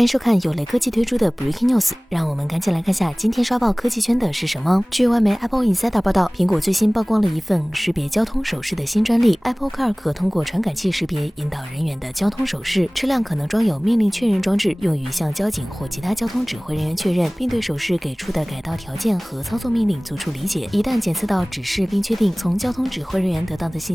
欢迎收看有雷科技推出的 Breaking News，让我们赶紧来看下今天刷爆科技圈的是什么。据外媒 Apple Insider 报道，苹果最新曝光了一份识别交通手势的新专利，Apple Car 可通过传感器识别引导人员的交通手势，车辆可能装有命令确认装置，用于向交警或其他交通指挥人员确认，并对手势给出的改道条件和操作命令做出理解。一旦检测到指示并确定，从交通指挥人员得到的信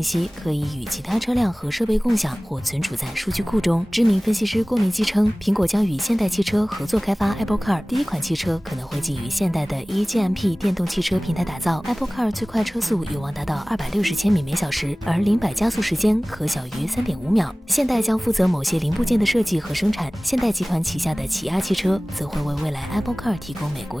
息可以与其他车辆和设备共享或存储在数据库中。知名分析师郭明基称，苹果将与现代汽车合作开发 Apple Car，第一款汽车可能会基于现代的 eGMP 电动汽车平台打造。Apple Car 最快车速有望达到二百六十千米每小时，而零百加速时间可小于三点五秒。现代将负责某些零部件的设计和生产，现代集团旗下的起亚汽车则会为未来 Apple Car 提供美国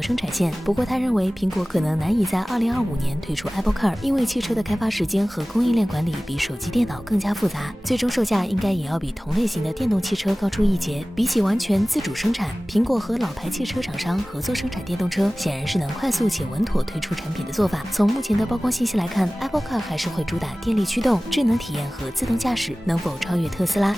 生产线。不过，他认为苹果可能难以在二零二五年推出 Apple Car，因为汽车的开发时间和供应链管理比手机电脑更加复杂，最终售价应该也要比同类型的电动汽车高出一截。比起完全自主生产，苹果和老牌汽车厂商合作生产电动车，显然是能快速且稳妥推出产品的做法。从目前的曝光信息来看，Apple Car 还是会主打电力驱动、智能体验和自动驾驶，能否超越特斯拉，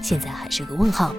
现在还是个问号。